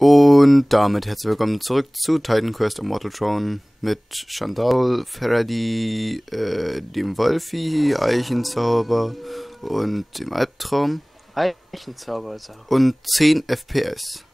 Und damit herzlich willkommen zurück zu Titan Quest Immortal Throne mit Chandal, Freddy, äh, dem Wolfi, Eichenzauber und dem Albtraum. Eichenzauber ist auch. Und 10 FPS.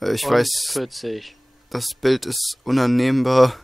Äh, ich Und weiß, 40. das Bild ist unannehmbar.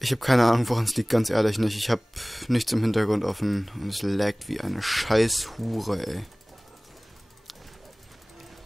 Ich habe keine Ahnung, woran es liegt, ganz ehrlich nicht. Ich habe nichts im Hintergrund offen und es laggt wie eine scheiß Hure, ey.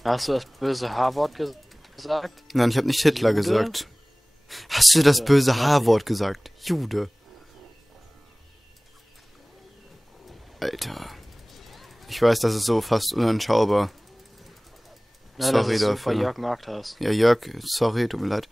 Hast du das böse H-Wort ges gesagt? Nein, ich habe nicht Hitler Jude? gesagt. Hast du das böse. H-Wort gesagt? Jude. Alter. Ich weiß, das ist so fast unanschaubar. Na, Sorry das ist dafür. super Jörg Markthaus. Ja, Jörg, sorry, tut mir leid.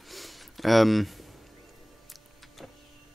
Ähm.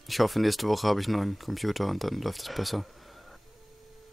Ich hoffe, nächste Woche habe ich einen neuen Computer und dann läuft es besser.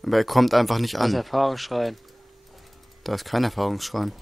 Aber er kommt einfach nicht Das an. Erfahrungsschrein. Da ist kein Erfahrungsschrein.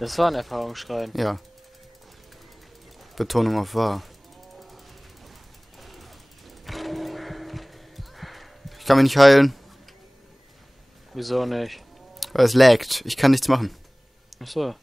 Das war ein Erfahrungsschrein. Ja. Betonung auf wahr. Ich kann mich nicht heilen, Wieso nicht? weil es laggt. Ich kann nichts machen. Achso.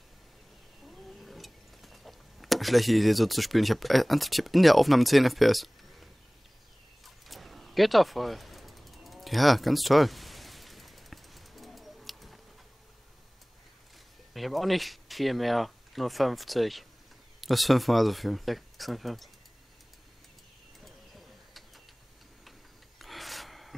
Schlechte Idee, so zu spielen. Ich habe äh, ich hab in der Aufnahme 10 FPS. Geht doch voll. Ja, ganz toll. Ich habe auch nicht viel mehr. Nur 50. Das ist fünfmal so viel. 56.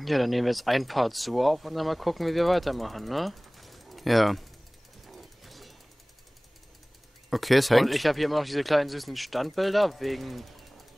Ja, dann nehmen wir jetzt ein Part so auf und dann mal gucken, wie wir weitermachen, ne? Ja. Okay, es Und hängt. ich habe hier immer noch diese kleinen süßen Standbilder wegen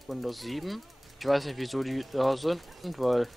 Windows 7. Ich weiß nicht, wieso die da sind, weil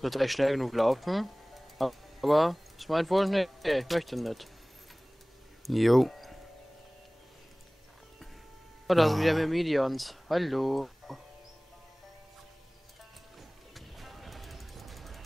wird echt schnell genug laufen. Aber es meint wohl, nee, ich möchte nicht. Jo. Oh, da sind Ah. wieder mehr Medions. Hallo.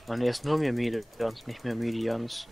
Oh ne, ist nur mehr Medions, nicht mehr Medions.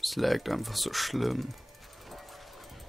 Es laggt einfach so schlimm.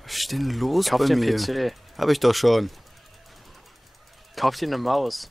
Was ist denn los Kauf bei den mir? PC. Hab ich doch schon. Kauf dir eine Maus.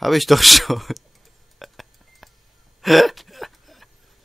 Hab ich doch schon.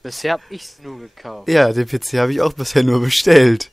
Bisher hab ich's nur gekauft. Ja, den PC habe ich auch bisher nur bestellt.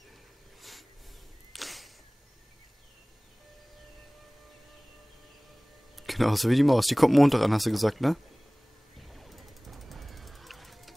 Genauso wie die Maus. Die kommt Montag an, hast du gesagt, ne?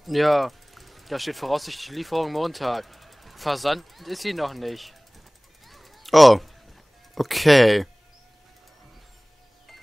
Ja, da steht voraussichtlich Lieferung Montag. Versand ist sie noch nicht. Oh. Okay.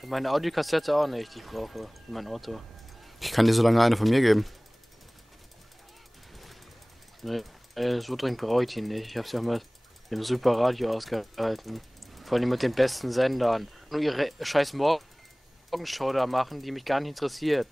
Meine Audiokassette auch nicht, die ich brauche. Mein Auto. Ich kann dir so lange eine von mir geben. Nee, äh, so dringend brauche ich die nicht. Ich hab's ja mal mit dem Super Radio ausgehalten. Vor allem mit den besten Sendern. Nur ihre scheiß Mor Morgenshow da machen, die mich gar nicht interessiert.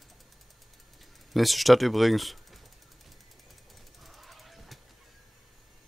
Nächste Stadt übrigens.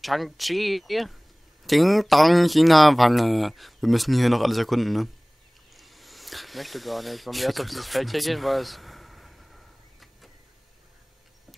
Shang-Chi? Ding Dong, China Wange. Wir müssen hier noch alles erkunden, ne? Ich möchte gar nicht. Wollen Ich wir erst auf dieses Feld hier gehen, weil es...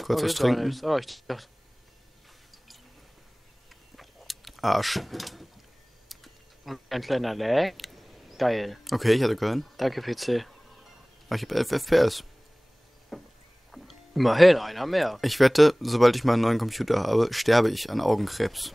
Kurz oh, was trinken. Oh, ich dachte... Arsch. Ein kleiner Lag. Geil. Okay, ich hatte keinen. Danke, PC. Aber ich habe 11 FPS. Immerhin, einer mehr. Ich wette, sobald ich meinen neuen Computer habe, sterbe ich an Augenkrebs.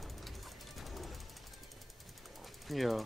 Ja.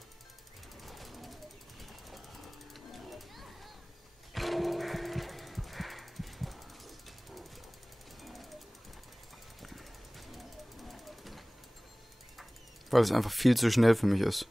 Weil es einfach viel zu schnell für mich ist.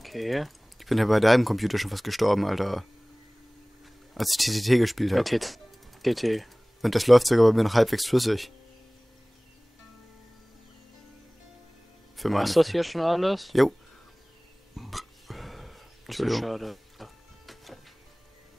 Okay. Ich bin ja bei deinem Computer schon fast gestorben, Alter. Als ich TTT gespielt Ja. habe. TT. TT. Und das läuft sogar bei mir noch halbwegs flüssig. Für meine. Machst du das hier schon alles? Jo. Das ist Entschuldigung. schade.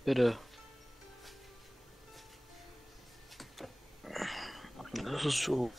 Bitte. Das ist so.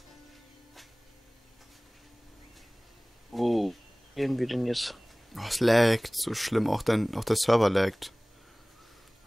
Wo gehen wir denn jetzt? Oh, es laggt so schlimm. Auch, dein, auch der Server laggt.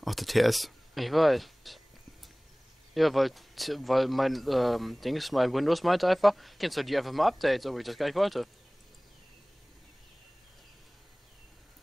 Auch der TS. Ich weiß. Ja, weil, weil mein ähm, Dings, mein Windows meinte einfach, ich installiere einfach mal Updates, obwohl ich das gar nicht wollte.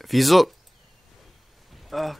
Wieso? Ah.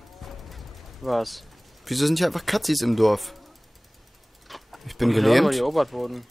Was? Wieso sind hier einfach Katzis im Dorf? Ich bin gelähmt. wurden.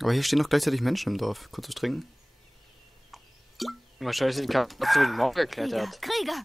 Aber hier stehen noch gleichzeitig Menschen im Dorf. Kurz was trinken. Wahrscheinlich sind die Katzen über die Mauer Krieger, geklettert. Krieger!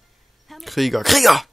Krieger. Krieger!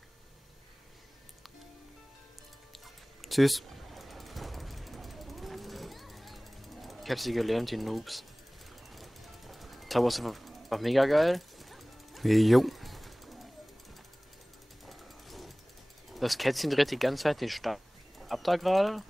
Tschüss. Ich hab sie gelähmt, die Noobs. Tower ist einfach einfach mega geil. Jo. Das Kätzchen dreht die ganze Zeit den Stab ab da gerade.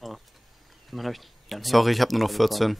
Oh. Ich Sorry, ich habe nur noch 14.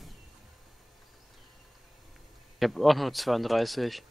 Ich hab auch nur 32.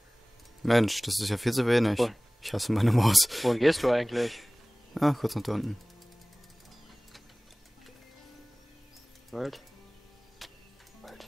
Mensch, das ist ja viel zu wenig. Voll. Ich hasse meine Maus. Wohin gehst du eigentlich? Ah, kurz nach da unten. Wald? Wald.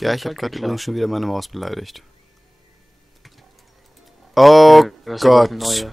Ja, ich habe gerade übrigens schon wieder meine Maus beleidigt. Oh Ja, das ist Gott. Neue.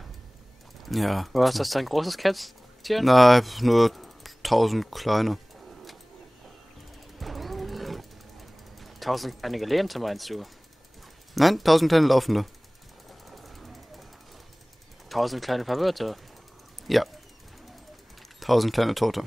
Ja. War das dein großes Kätzchen? Na, nur 1000 kleine. 1000 kleine Gelähmte meinst du? Nein, 1000 kleine laufende. 1000 kleine Verwirrte. 1000 kleine Tote.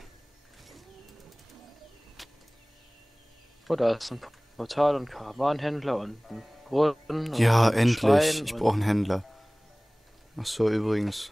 Oh, da ist ein Portal und Karawanenhändler und ein Brunnen. und Ja, endlich. Ich brauche einen Händler. Ach so, übrigens.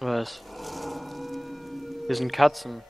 Was? Wir sind Katzen.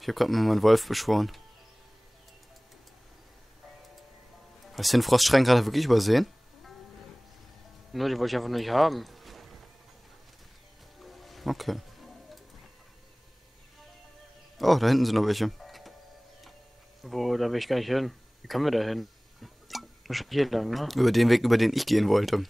Ich habe gerade mal meinen Wolf beschworen. Hast du den Frostschrein gerade wirklich übersehen? Nur die wollte ich einfach nicht haben. Okay. Oh, da hinten sind noch welche. Wo, da will ich gar nicht hin. Wie kommen wir da hin? Hier lang, ne? Über den Weg, über den ich gehen wollte.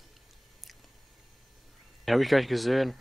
Die habe ich gar nicht gesehen.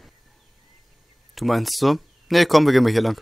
Du meinst so? Nee, komm, wir gehen mal hier lang.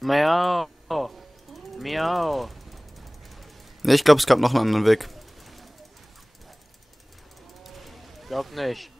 Miau. Miau. Nee, ich glaube, es gab noch einen anderen Weg. Glaub nicht.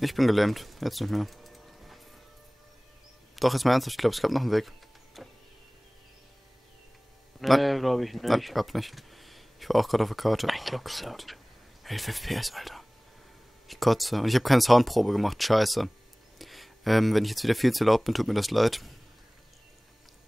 Ich bin gelähmt. Jetzt nicht mehr. Doch, jetzt mal ernsthaft. Ich glaube, es gab noch einen Weg. Nee, glaube ich Nein, nicht. gab nicht. Ich war auch gerade auf der Karte. Ich gesagt. 11 FPS, Alter. Ich kotze. Und ich habe keine Soundprobe gemacht. Scheiße. Ähm, wenn ich jetzt wieder viel zu laut bin, tut mir das leid.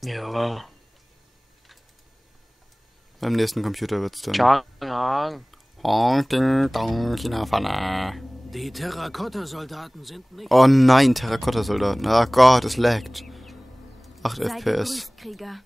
Ja. Beim nächsten Computer wird's dann. Chang. Hong, ding, dong, China, Pfanne. Die Terrakotta-Soldaten sind nicht. Oh nein, Terrakotta-Soldaten. Ah Gott, es laggt. 8 Sei FPS. Krieger.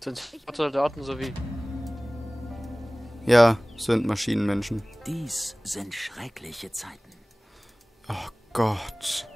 Sind Soldaten so wie. Ja, sind Maschinenmenschen. Dies sind schreckliche Zeiten. Oh Gott.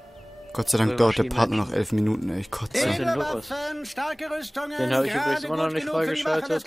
Gott sei Dank dauert der Part nur noch. 11 Minuten, ey. Ich kotze. ist Edle denn los? Waffen, starke Rüstungen, Den habe ich übrigens immer noch nicht freigeschaltet.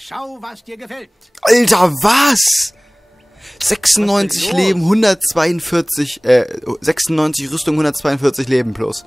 Schau, was dir gefällt. Alter, was? 96 Was ist Leben, 142, äh, 96 Rüstung, 142 Leben plus.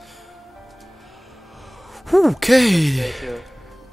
Huh, Okay.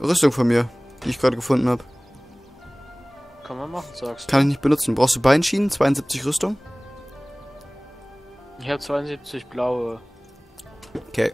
Rüstung von mir, die ich gerade gefunden habe. Kann man machen, sagst du. Kann ich nicht benutzen. Brauchst du Beinschienen? 72 Rüstung? Ich habe 72 blaue. Okay.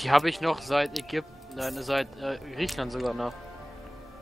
Die habe ich noch seit Ägypten, nein, seit äh, Griechenland sogar noch.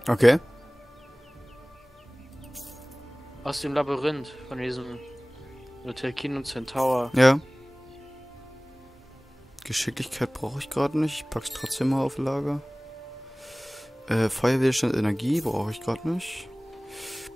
Okay. Aus dem Labyrinth von diesem Hotel Kino Centaur. Ja. Geschicklichkeit brauche ich gerade nicht. Ich pack's trotzdem mal auf Lager. Äh, Feuerwiderstand Energie brauche ich gerade nicht.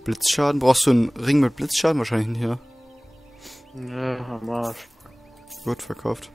Blitzschaden. Brauchst du einen Ring mit Blitzschaden? Wahrscheinlich ne? Nö, am Arsch. Gut, verkauft.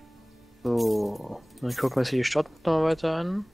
So, dann gucken wir uns hier die Stadt noch weiter an.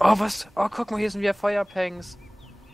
Oh, was? Oh, guck mal, hier sind wieder Feuerpangs.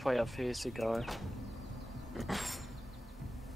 Feuerfee ist egal.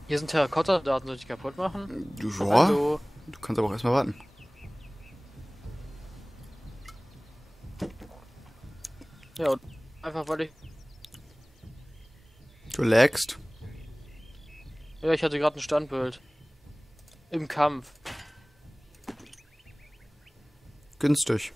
Hier sind Terrakotta-Daten, soll ich kaputt machen? Du, ja, Also, du kannst aber auch erstmal warten. ja, und einfach weil ich. Du lagst. Ja, ich hatte gerade ein Standbild. Im Kampf. Günstig.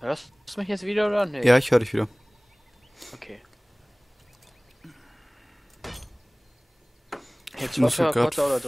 Hörst du mich jetzt wieder oder? Nee. Ja, ich höre dich wieder. Okay. Jetzt muss ja grad- oder.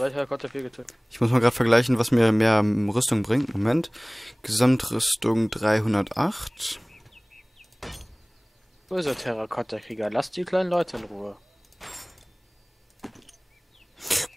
Ich muss mal gerade vergleichen, was mir mehr Rüstung bringt. Moment. Gesamtrüstung 308. Wo ist der Terrakotta-Krieger? Lass die kleinen Leute in Ruhe.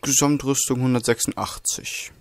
Gesamtrüstung 186.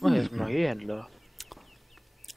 Oh, ist ein Magiehändler.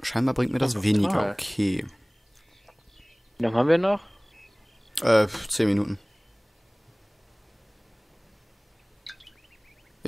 Scheinbar bringt mir das Oh, weniger. total. Okay. Wie lange haben wir noch? Äh, 10 Minuten.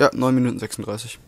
Ja, 9 Minuten 36.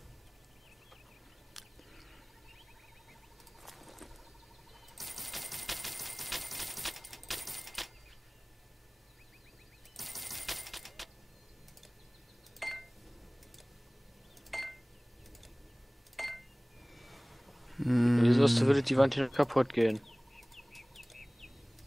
Wieso ist, würde die Wand hier kaputt gehen?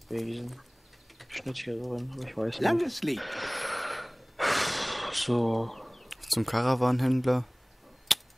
Wegen diesem Schnitt hier drin, aber ich weiß nicht. Langes Lied. So, Zum Karawanhändler.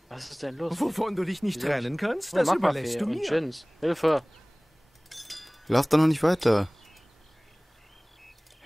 was ist denn los? Wovon du dich nicht Wieso? trennen kannst, Oh, das überlässt du mir. Gins. Hilfe! Lauf da noch nicht weiter.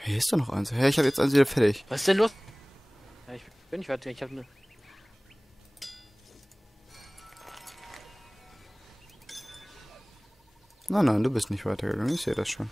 Hier ist doch noch eins. Hey, ich habe jetzt eins wieder fertig. Was ist denn los? Ja, ich bin nicht fertig, ich habe ne. Nein, nein, du bist nicht weitergegangen. Ich sehe das schon.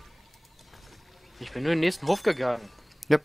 Ich bin nur in den nächsten Hof gegangen. Yep.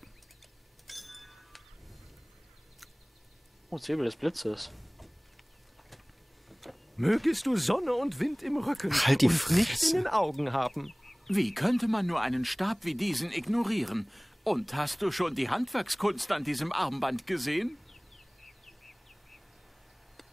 Oh, Säbel des Blitzes. Mögest du Sonne und Wind im Rücken Halt die und nicht Fresse. in den Augen haben. Wie könnte man nur einen Stab wie diesen ignorieren? Und hast du schon die Handwerkskunst an diesem Armband gesehen?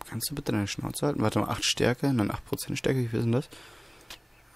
Kannst du bitte deine Schnauze halten? Warte mal, 8 Stärke, dann 8% Stärke, wie viel sind das?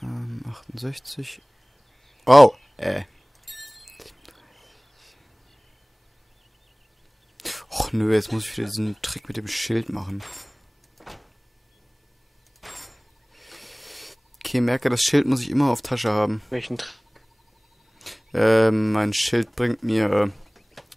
Ähm, 68. Oh, äh. Nö, jetzt muss ich wieder diesen Trick mit dem Schild machen. Okay, merke, das Schild muss ich immer auf Tasche haben. Welchen Tr Ähm, mein Schild bringt mir äh,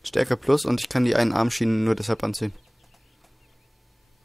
Stärke plus und ich kann die einen Armschienen nur deshalb anziehen.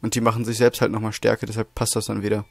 Und die machen sich selbst halt nochmal Stärke, deshalb passt das dann wieder.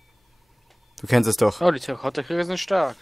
Du kennst es doch. Oh, die Terrakotta-Krieger sind stark.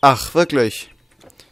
Ach, wirklich?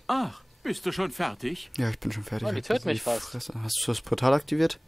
Ach, bist du schon fertig? Ja, ich bin schon fertig. Oh, die Halt töten mich fast. Fresse. Hast du das Portal aktiviert?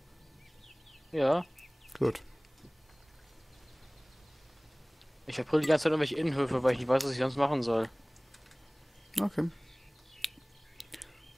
Ja. Gut. Ich verbrülle die ganze Zeit irgendwelche Innenhöfe, weil ich nicht weiß, was ich sonst machen soll. Okay.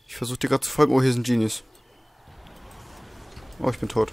Ich versuche dir gerade zu folgen. Oh, hier sind Genies. Oh, ich bin tot.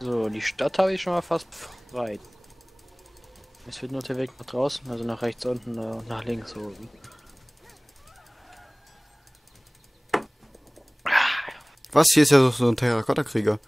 So, die Stadt habe ich schon mal fast frei. Es wird nur der Weg nach draußen, also nach rechts unten äh, und nach links oben. Was? Hier ist ja so, so ein Terrakotta-Krieger.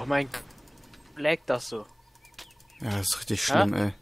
Oh mein Gott. Lag das so. Ja, das ist richtig schlimm, ey.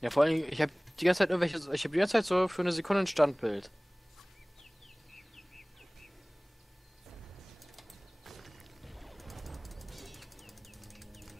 Ja, vor allem, ich habe die ganze Zeit irgendwelche, ich habe die ganze Zeit so für eine Sekunde ein Standbild.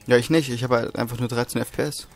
Ja, ich nicht. Ich habe halt einfach nur 13 FPS.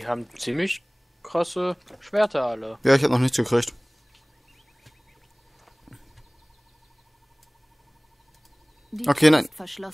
Die haben ziemlich krasse Schwerter alle. Ja, ich habe noch nichts gekriegt. Die Okay, nein.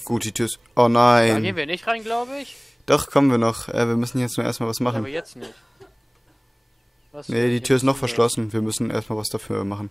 Gut, die Tür ist... Oh Da gehen nein. wir nicht rein, glaube ich. Doch, kommen wir noch. Äh, wir müssen jetzt nur erstmal was Aber machen. jetzt nicht. Was Nee, die Tür ist noch verschlossen. Wir müssen erstmal was dafür machen.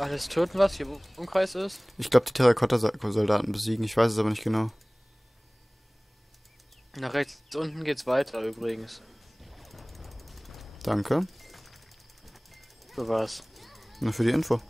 Alles töten, was hier im Umkreis ist? Ich glaube, die Terrakotta-Soldaten besiegen. Ich weiß es aber nicht genau. Nach rechts unten geht's weiter übrigens. Danke. Für was? Nur für die Info.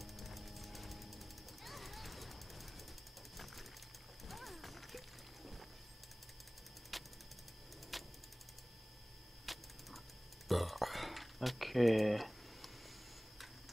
Okay.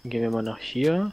Dann gehen wir mal nach hier.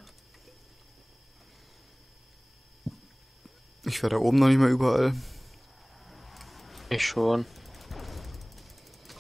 Ich war da oben noch nicht mal überall. Ich schon.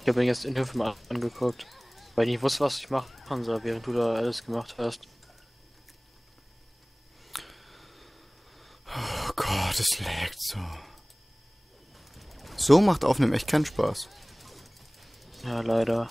Ich habe mir jetzt in Hilfe mal angeguckt. Weil ich nicht wusste, was ich machen soll, während du da alles gemacht hast. Oh Gott, es laggt so. So macht Aufnehmen echt keinen Spaß. Ja, leider.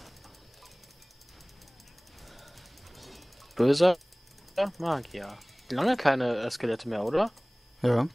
Böser Magier. Lange keine Skelette mehr, oder? Ja.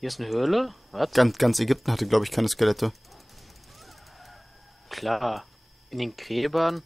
Hier ist eine Höhle? Was? Ganz, ganz Ägypten hatte, glaube ich, keine Skelette. Klar. In den Gräbern?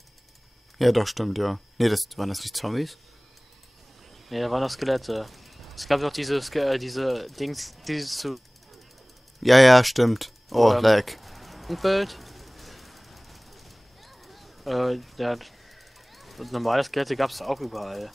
Ja, doch, stimmt, ja. Nee, das waren das nicht Zombies? Ne, da waren noch Skelette. Es gab doch diese, äh, diese Dings, die zu Ja, ja, stimmt. Oh, Ähm. lag. Bild. Äh, der und normale Skelette gab es auch überall.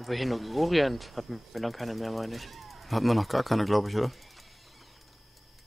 Aber hin im Orient hatten wir dann keine mehr, meine ich. Hatten wir noch gar keine, glaube ich, oder?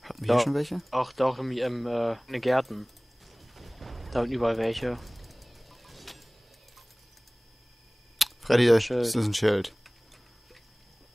Hatten wir Ja. hier schon welche? Auch da auch im, im äh, in den Gärten. Da sind überall welche. Freddy, Das ist ein Schild.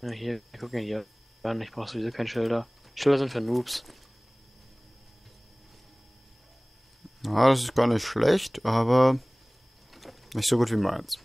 Ja, hier, guck mal hier. An, ich brauch sowieso keine Schilder. Schilder sind für Noobs. Ja, das ist gar nicht schlecht, aber nicht so gut wie meins.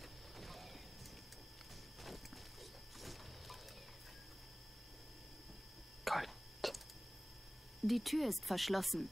Die Tür ist verschlossen.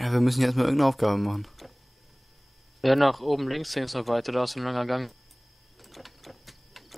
Ja, wir müssen jetzt mal irgendeine Aufgabe machen. Ja, nach oben links links noch weiter, da ist ein langer Gang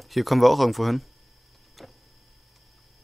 Hier kommen wir auch irgendwo hin.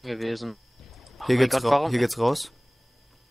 gewesen. Oh Hier geht's, Gott, hier geht's raus.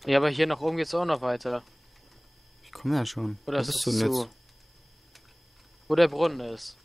Ja, aber hier nach oben geht's auch noch weiter. Ich komme ja schon. Oder Wo ist du denn jetzt? Wo der Brunnen ist.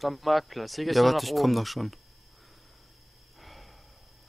Beim Marktplatz. Hier geht's Ja, warte, nach ich komme oben. doch schon.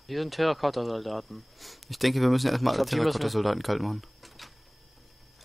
Hier sind Terrakotta-Soldaten. Ich denke, wir müssen erstmal alle Terrakotta-Soldaten kalt machen.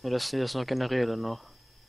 Ja, das hier ist noch Generäle noch.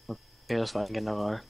Okay, das war ein General.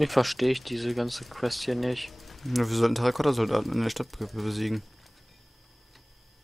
Ich verstehe ich diese ganze Quest hier nicht. Ja, wir sollten Terrakotta-Soldaten in der Stadt be- besiegen.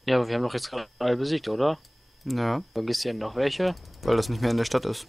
Ja, aber wir haben doch jetzt gerade alle besiegt, oder? Ja, gehst du noch welche? weil das nicht mehr in der Stadt ist.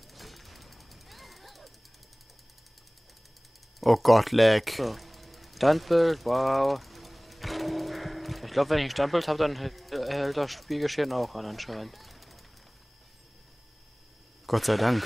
Oh Gott, lag. So. Standbild, wow. Ich glaube, wenn ich ein Standbild habe, dann hält- hält das Spielgeschehen auch an anscheinend. Gott sei Dank.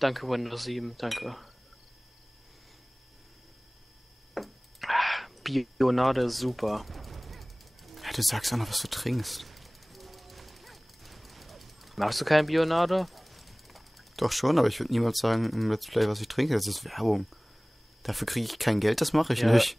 Danke Windows 7, danke. Bionade ist super. Ja, du sagst auch noch, was du trinkst. Magst du keine Bionade? Doch schon, aber ich würde niemals sagen im Let's Play, was ich trinke. Das ist Werbung. Dafür kriege ich kein Geld, das mache ich Ja. nicht.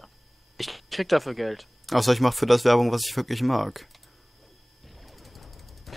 Ich krieg dafür Geld. Außer ich mache für das Werbung, was ich wirklich mag.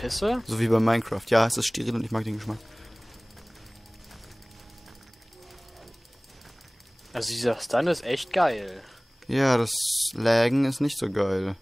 Pisse? So wie bei Minecraft. Ja, es ist steril und ich mag den Geschmack. Also dieser Stun ist echt geil. Ja, das Lagen ist nicht so geil.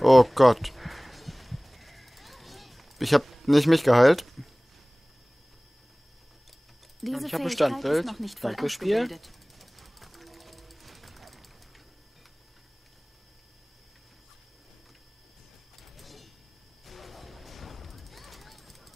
Oh Gott. Ich hab nicht mich geheilt. Diese Ich hab ein Standbild. Danke, Spiel.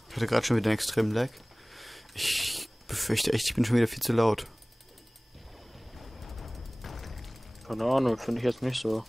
Ich hatte gerade schon wieder einen extremen Lag. Ich befürchte echt, ich bin schon wieder viel zu laut. Keine Ahnung, finde ich jetzt nicht so.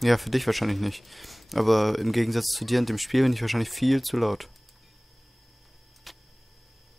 Ja, für dich wahrscheinlich nicht. Aber im Gegensatz zu dir und dem Spiel bin ich wahrscheinlich viel zu laut.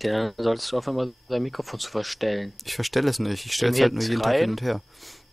Ja, dann solltest du aufhören, mal dein Mikrofon zu verstellen. Ich verstelle es nicht. Ich stelle es halt nur jeden Tag rein? hin und her.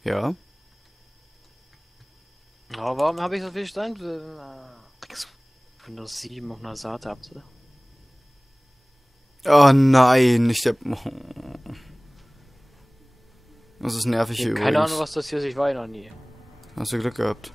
Ja. Aber warum habe ich so viel Stand? äh, Windows 7 auf einer SATA ihr? Oh nein, nicht der. Oh. Das ist nervig hier Keine übrigens. Ahnung, was das hier ist, ich war ja noch nie. Hast du Glück gehabt.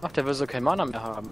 Ach, der will so kein Mana mehr haben.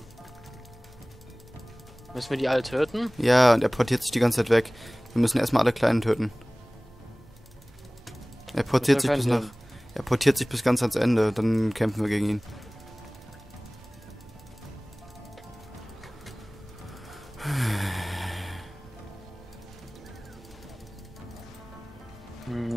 Müssen wir die alle töten? Ja, und er portiert sich die ganze Zeit weg. Wir müssen erstmal alle Kleinen töten. Er portiert sich bis nach. Er portiert sich bis ganz ans Ende, dann kämpfen wir gegen ihn.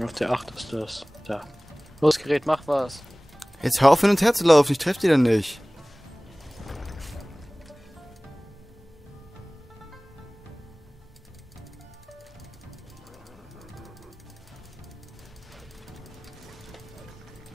Auf der 8 ist das. Da. Los, Gerät, mach was. Jetzt hör auf hin und her zu laufen, ich treffe die dann nicht.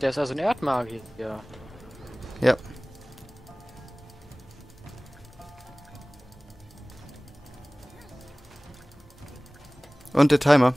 Der ist also ein Erdmagier. Ja. Ja. Und der Timer.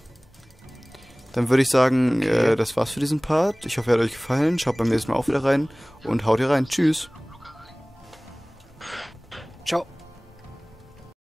Dann würde ich sagen, äh, das war's für diesen Part. Ich hoffe, er hat euch gefallen. Schaut beim nächsten Mal auch wieder rein und haut ihr rein. Tschüss.